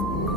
you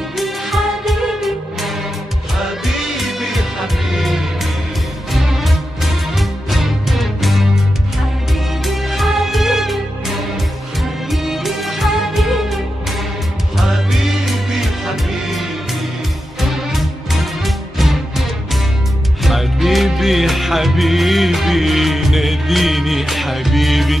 حبيبي حبيبي ناديني حبيبي.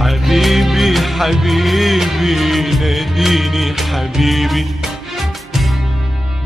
حبيبي حبيبي ناديني حبيبي.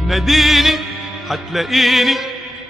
ناديني هتلاقيني.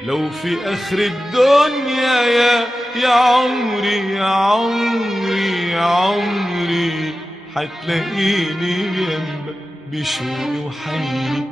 لو في آخر الدنيا يا يا عمري يا عمري يا عمري. هتلاقيني جنبك بشوقي وحنيني.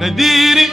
ناديني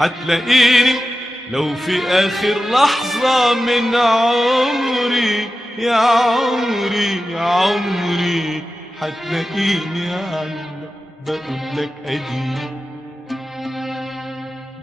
هتلاقيني. لو في آخر لحظة من عمري يا عمري يا عمري هتلاقيني عندك بقول لك اديني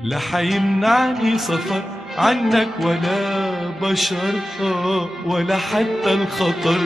لا هيمنعني سفر عنك ولا بشر ولا حتى الخطر.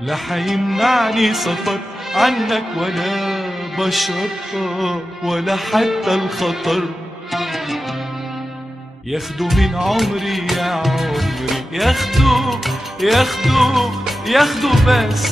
لا هيمنعني سفر عنك ولا بشر ولا حتى الخطر. ياخدوا من عمري يا عمري. ياخدوا ياخدوا ياخدوا بس.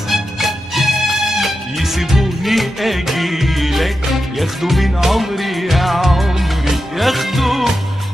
يسيبوني اجيلك ياخدوا من عمري يا عمري. ياخدوا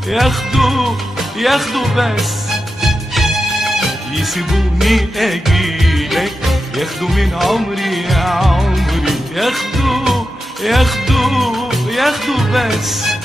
ياخدوا ياخدوا بس. يسيبوني اجيلك ياخدوا من عمري يا عمري. ياخدوا ياخدوا ياخدوا بس.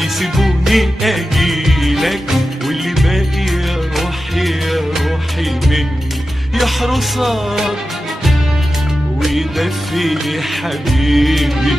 يسيبوني أجيلك واللي باقي يا روحي يا روحي مني يحرسك ويدفي حبيبي.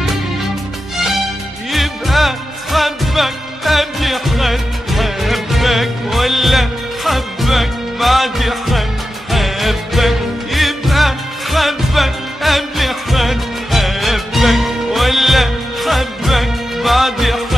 يبقى حبك قبل حد حبك ولا حبك بعد حد حبك. يبقى حبك قبل حد حبك ولا حبك بعد حد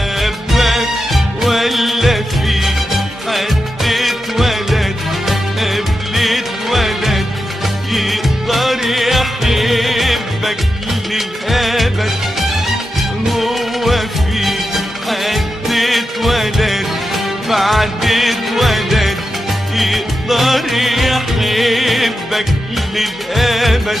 حبك للأبد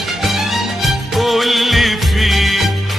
قول لي في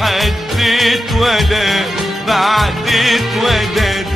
حد اتولد بعد اتولد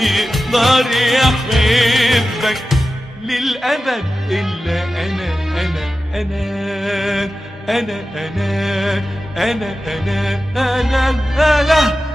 يقدر يحبك. للأبد إلا أنا أنا أنا أنا أنا أنا أنا أنا أنا.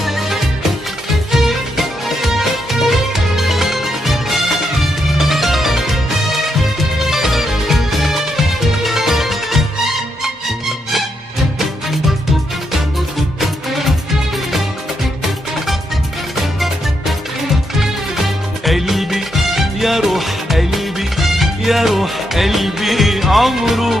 روح قلبي عمره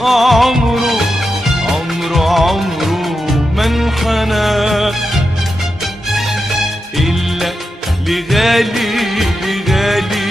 عمره عمره عمره ما انحنى إلا لغالي لغالي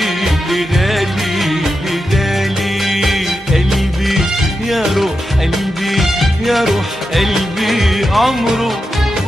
لغالي لغالي قلبي. يا روح قلبي يا روح قلبي عمره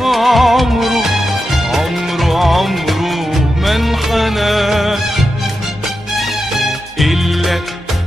عمره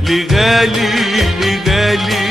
لغالي لغالي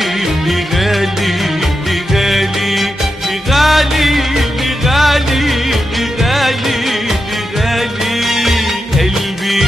لغالي لغالي لغالي لغالي لغالي لغالي. قلبي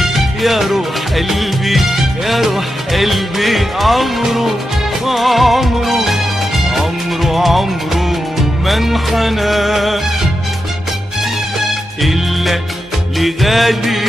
يا روح قلبي يا روح قلبي عمره عمره عمره عمره ما انحنى. إلا لغالي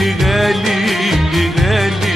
لغالي لغالي.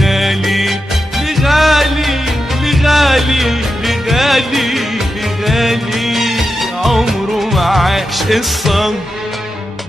لغالي لغالي لغالي لغالي لغالي. عمره ما عاش قصة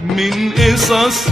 من قصص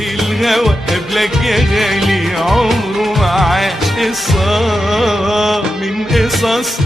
الهوى قبلك يا غالي. عمره ما عاش قصة من قصص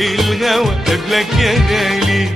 الهوى قبلك يا غالي.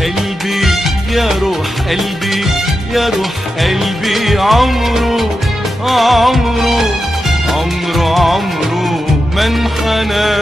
قلبي يا روح قلبي يا روح قلبي. عمره عمره عمره عمره ما انحنى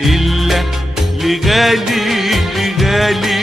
إلا لغالي لغالي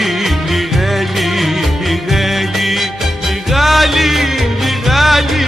لغالي لغالي لغالي لغالي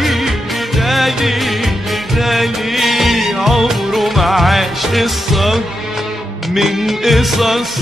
لغالي لغالي. عمره ما عاش قصة من قصص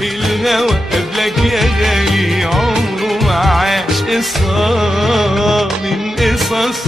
الهوى قبلك يا غالي. عمره ما عاش قصة من قصص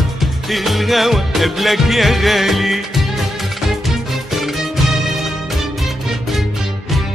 الهوى قبلك يا غالي.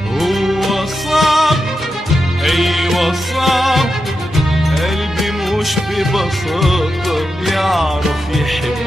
هو صعب أيوه صعب. قلبي مش ببساطة يعرف يحب.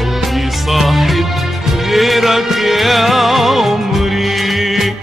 أو يصاحب غيرك يا عمري.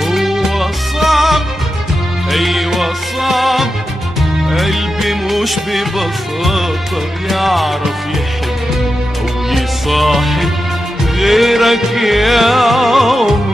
هو صعب أيوه صعب. قلبي مش ببساطة يعرف يحب أو يصاحب غيرك يا عمري.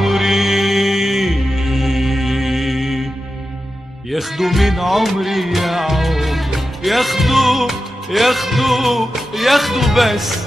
ياخدوا من عمري يا عمري ياخدوا ياخدوا ياخدوا بس.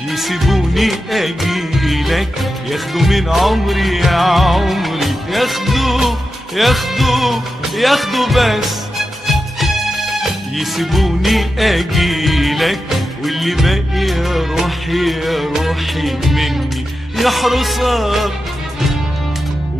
يسيبوني اجيلك ياخدوا من عمري يا عمري. ياخدوا ياخدوا ياخدوا بس. يسيبوني اجيلك واللي باقي يا روحي يا روحي مني. يحرسك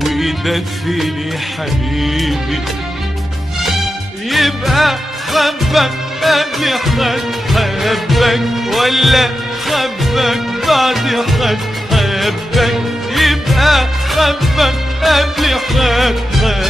ويدفني حبيبي. يبقى خبك قبل حبك ولا خبك بعد حبك يبقى حبك قبل حب حبك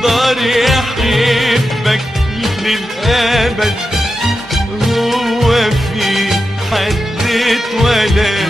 يقدر يحبك للأبد هو في حد اتولد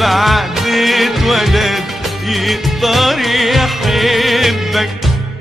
بعد اتولد يقدر يحبك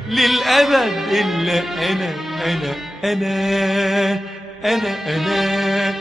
للأبد. إلا أنا أنا أنا أنا أنا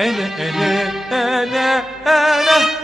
أنا أنا أنا أنا.